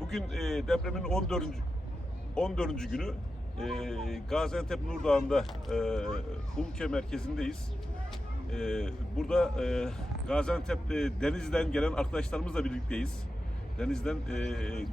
bugün e, depremin 14. 14. günü e, Gaziantep Nur Dağı'nda e, Ulke merkezindeyiz. E, burada e, Gaziantep e, Denizli'den gelen arkadaşlarımızla birlikteyiz. Denizli'den e,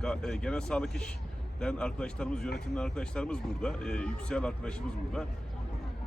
ga- e, Genel Sağlık İş'ten arkadaşlarımız, yönetimden arkadaşlarımız burada. E, Yüksel arkadaşımız burada.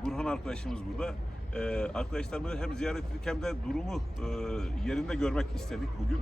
Burhan arkadaşımız burada. Ee, arkadaşlarımızı hem ziyaret ettik hem de durumu e, yerinde görmek istedik bugün.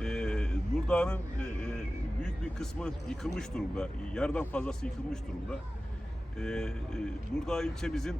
Ee, Nurdağ'ın e, e, bir kısmı yıkılmış durumda. Yarıdan fazlası yıkılmış durumda. Ee, e, Nurdağ ilçemizin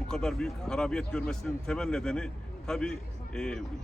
bu kadar büyük harabiyet görmesinin temel nedeni tabii e,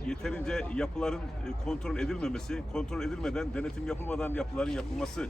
yeterince yapıların e, kontrol edilmemesi, kontrol edilmeden, denetim yapılmadan yapıların yapılması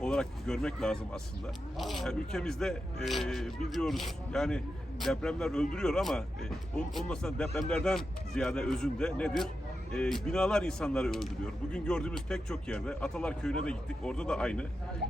olarak görmek lazım aslında. Yani ülkemizde e, biliyoruz yani depremler öldürüyor ama e, onun, onun aslında depremlerden ziyade özünde nedir? E, binalar insanları öldürüyor. Bugün gördüğümüz pek çok yerde Atalar Köyü'ne de gittik. Orada da aynı.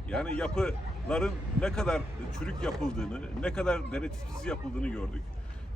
Yani yapıların ne kadar çürük yapıldığını, ne kadar denetimsiz yapıldığını gördük.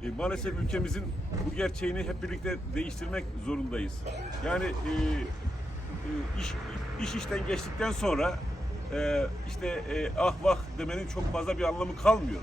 E, maalesef ülkemizin bu gerçeğini hep birlikte değiştirmek zorundayız. Yani e, e, iş iş işten geçtikten sonra e, işte e, ah vah demenin çok fazla bir anlamı kalmıyor.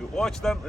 E, o açıdan e,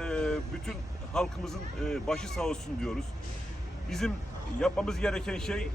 bütün halkımızın e, başı sağ olsun diyoruz. Bizim yapmamız gereken şey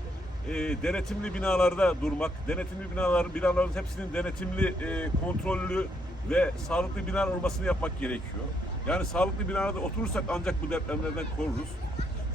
e, denetimli binalarda durmak. Denetimli binalar, binaların hepsinin denetimli, e, kontrollü ve sağlıklı binalar olmasını yapmak gerekiyor. Yani sağlıklı binalarda oturursak ancak bu depremlerden koruruz.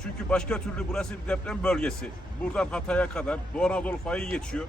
Çünkü başka türlü burası bir deprem bölgesi. Buradan Hatay'a kadar Doğu Anadolu fayı geçiyor.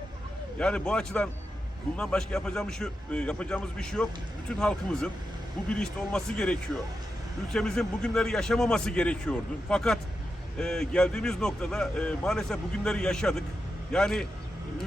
Yani bu açıdan bundan başka yapacağımız, e, yapacağımız bir şey yok. Bütün halkımızın bu bilinçli olması gerekiyor. Ülkemizin bugünleri yaşamaması gerekiyordu. Fakat e, geldiğimiz noktada e, maalesef bugünleri yaşadık. Yani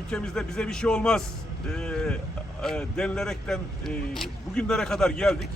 ülkemizde bize bir şey olmaz e, e, denilerekten e, bugünlere kadar geldik.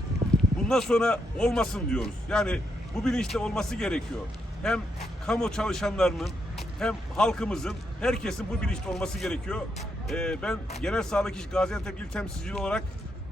Bundan sonra olmasın diyoruz. Yani bu bilinçte olması gerekiyor. Hem kamu çalışanlarının hem halkımızın, herkesin bu bilinçte olması gerekiyor. E, ben Genel Sağlık İş Gaziantep İl Temsilciliği olarak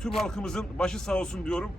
tüm halkımızın başı sağ olsun diyorum.